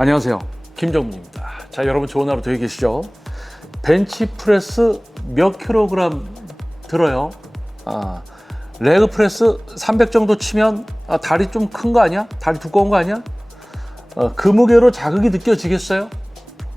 안녕하세요. 김정민입니다. 자, 여러분 좋은 하루 되고 계시죠? 벤치프레스 몇 킬로그램 들어요? 아, 레그프레스 300 정도 치면 아, 다리 좀 큰 거 아니야? 다리 두꺼운 거 아니야? 어, 그 무게로 자극이 느껴지겠어요?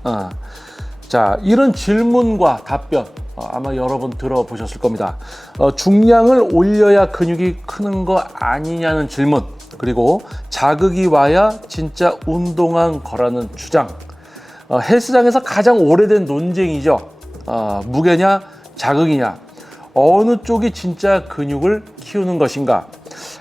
아, 자, 이런 질문과 답변 어, 아마 여러분 들어보셨을 겁니다. 어, 중량을 올려야 근육이 크는 거 아니냐는 질문, 그리고 자극이 와야 진짜 운동한 거라는 주장. 어, 헬스장에서 가장 오래된 논쟁이죠. 어, 무게냐, 자극이냐. 어느 쪽이 진짜 근육을 키우는 것인가.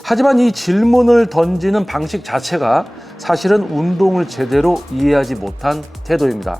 하지만 이 질문을 던지는 방식 자체가 사실은 운동을 제대로 이해하지 못한 태도입니다.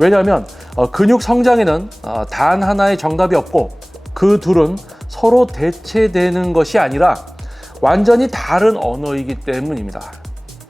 왜냐하면 어, 근육 성장에는 어, 단 하나의 정답이 없고 그 둘은 서로 대체되는 것이 아니라 완전히 다른 언어이기 때문입니다.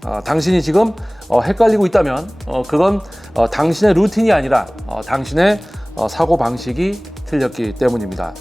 어, 당신이 지금 어, 헷갈리고 있다면 어, 그건 어, 당신의 루틴이 아니라 어, 당신의 어, 사고 방식이 틀렸기 때문입니다.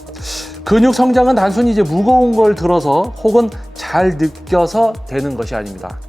근육 성장은 단순히 이제 무거운 걸 들어서 혹은 잘 느껴서 되는 것이 아닙니다.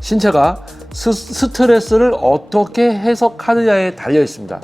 신체가 스, 스트레스를 어떻게 해석하느냐에 달려 있습니다.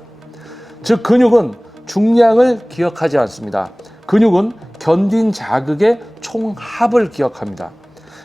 즉 근육은 중량을 기억하지 않습니다. 근육은 견딘 자극의 총합을 기억합니다.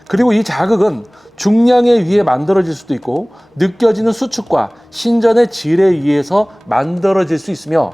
그리고 이 자극은 중량에 의해 만들어질 수도 있고 느껴지는 수축과 신전의 질에 의해서 만들어질 수 있으며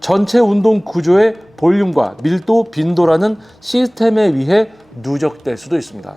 전체 운동 구조의 볼륨과 밀도, 빈도라는 시스템에 의해 누적될 수도 있습니다.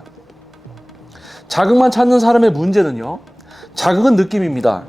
자극만 찾는 사람의 문제는요. 자극은 느낌입니다.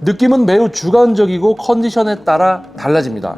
느낌은 매우 주관적이고 컨디션에 따라 달라집니다.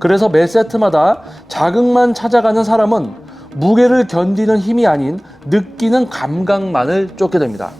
그래서 매 세트마다 자극만 찾아가는 사람은 무게를 견디는 힘이 아닌 느끼는 감각만을 쫓게 됩니다.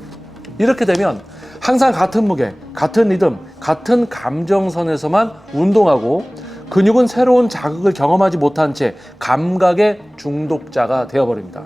이렇게 되면 항상 같은 무게, 같은 리듬, 같은 감정선에서만 운동하고 근육은 새로운 자극을 경험하지 못한 채 감각의 중독자가 되어버립니다.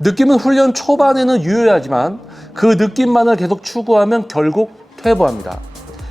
느낌은 훈련 초반에는 유효하지만 그 느낌만을 계속 추구하면 결국 퇴보합니다.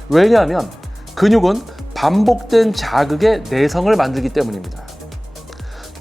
왜냐하면 근육은 반복된 자극의 내성을 만들기 때문입니다.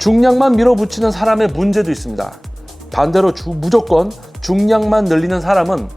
중량만 밀어붙이는 사람의 문제도 있습니다. 반대로 주- 무조건 중량만 늘리는 사람은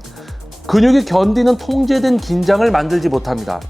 근육이 견디는 통제된 긴장을 만들지 못합니다.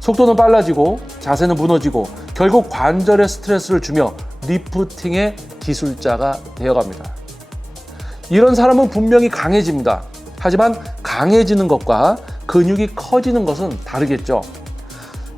속도는 빨라지고 자세는 무너지고 결국 관절에 스트레스를 주며 리프팅의 기술자가 되어갑니다. 이런 사람은 분명히 강해집니다. 하지만 강해지는 것과 근육이 커지는 것은 다르겠죠.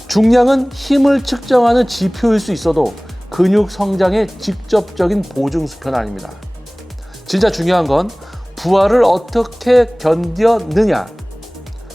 중량은 힘을 측정하는 지표일 수 있어도 근육 성장의 직접적인 보증 수표는 아닙니다. 진짜 중요한 건 부하를 어떻게 견뎌느냐.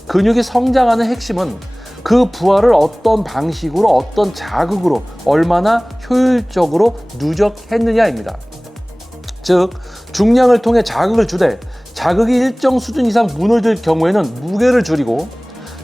근육이 성장하는 핵심은 그 부하를 어떤 방식으로 어떤 자극으로 얼마나 효율적으로 누적했느냐입니다. 즉 중량을 통해 자극을 주되 자극이 일정 수준 이상 무너질 경우에는 무게를 줄이고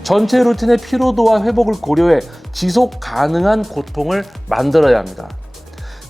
전체 루틴의 피로도와 회복을 고려해 지속 가능한 고통을 만들어야 합니다.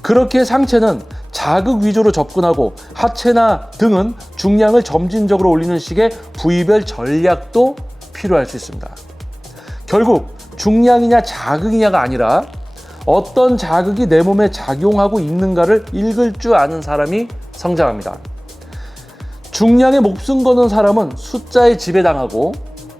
그렇게 상체는 자극 위주로 접근하고 하체나 등은 중량을 점진적으로 올리는 식의 부위별 전략도 필요할 수 있습니다. 결국 중량이냐 자극이냐가 아니라 어떤 자극이 내 몸에 작용하고 있는가를 읽을 줄 아는 사람이 성장합니다. 중량에 목숨 거는 사람은 숫자에 지배당하고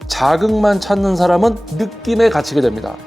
자극만 찾는 사람은 느낌에 갇히게 됩니다.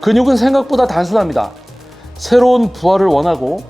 근육은 생각보다 단순합니다. 새로운 부하를 원하고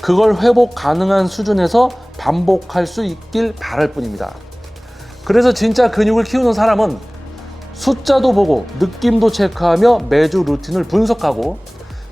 그걸 회복 가능한 수준에서 반복할 수 있길 바랄 뿐입니다. 그래서 진짜 근육을 키우는 사람은 숫자도 보고 느낌도 체크하며 매주 루틴을 분석하고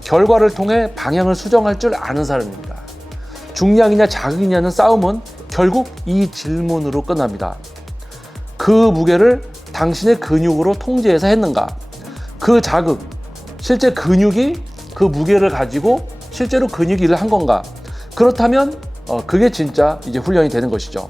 결과를 통해 방향을 수정할 줄 아는 사람입니다. 중량이냐 자극이냐는 싸움은 결국 이 질문으로 끝납니다. 그 무게를 당신의 근육으로 통제해서 했는가? 그 자극, 실제 근육이 그 무게를 가지고 실제로 근육이 일을 한 건가? 그렇다면 어, 그게 진짜 이제 훈련이 되는 것이죠.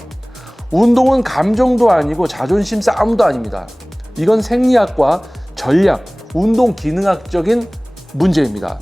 운동은 감정도 아니고 자존심 싸움도 아닙니다. 이건 생리학과 전략, 운동 기능학적인 문제입니다.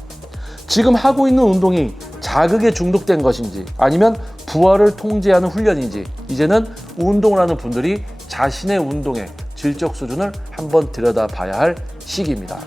지금 하고 있는 운동이 자극에 중독된 것인지 아니면 부하를 통제하는 훈련인지 이제는 운동을 하는 분들이 자신의 운동의 질적 수준을 한번 들여다봐야 할 시기입니다.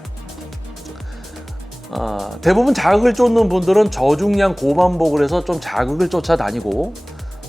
어, 대부분 자극을 쫓는 분들은 저중량 고반복을 해서 좀 자극을 쫓아다니고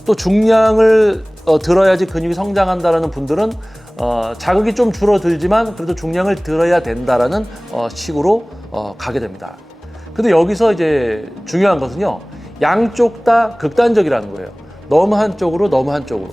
또 중량을 어, 들어야지 근육이 성장한다라는 분들은 어, 자극이 좀 줄어들지만 그래도 중량을 들어야 된다라는 어, 식으로 어, 가게 됩니다. 근데 여기서 이제 중요한 것은요. 양쪽 다 극단적이라는 거예요. 너무 한쪽으로 너무 한쪽으로.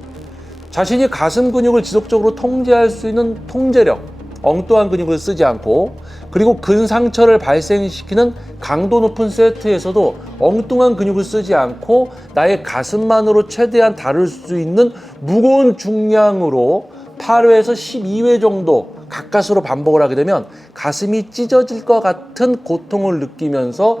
자신이 가슴 근육을 지속적으로 통제할 수 있는 통제력, 엉뚱한 근육을 쓰지 않고 그리고 근상처를 발생시키는 강도 높은 세트에서도 엉뚱한 근육을 쓰지 않고 나의 가슴만으로 최대한 다룰 수 있는 무거운 중량으로 8회에서 12회 정도 가까스로 반복을 하게 되면 가슴이 찢어질 것 같은 고통을 느끼면서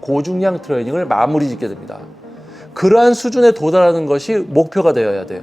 고중량 트레이닝을 마무리 짓게 됩니다. 그러한 수준에 도달하는 것이 목표가 되어야 돼요.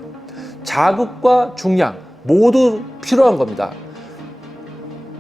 자극과 중량 모두 필요한 겁니다.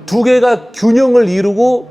두 개가 균형을 이루고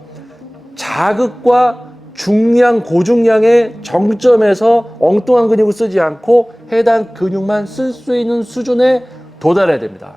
자극과 중량, 고중량의 정점에서 엉뚱한 근육을 쓰지 않고 해당 근육만 쓸 수 있는 수준에 도달해야 됩니다.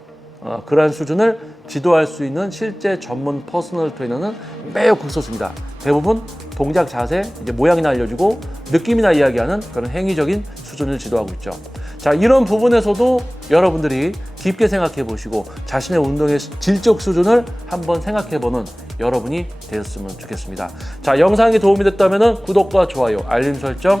어, 그러한 수준을 지도할 수 있는 실제 전문 퍼스널 트레이너는 매우 극소수입니다. 대부분 동작 자세, 이제 모양이나 알려주고 느낌이나 이야기하는 그런 행위적인 수준을 지도하고 있죠. 자, 이런 부분에서도 여러분들이 깊게 생각해 보시고 자신의 운동의 질적 수준을 한번 생각해 보는 여러분이 되었으면 좋겠습니다. 자, 영상이 도움이 됐다면 구독과 좋아요, 알림 설정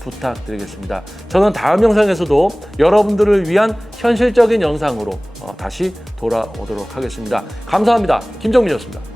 부탁드리겠습니다. 저는 다음 영상에서도 여러분들을 위한 현실적인 영상으로 어, 다시 돌아오도록 하겠습니다. 감사합니다. 김정민이었습니다.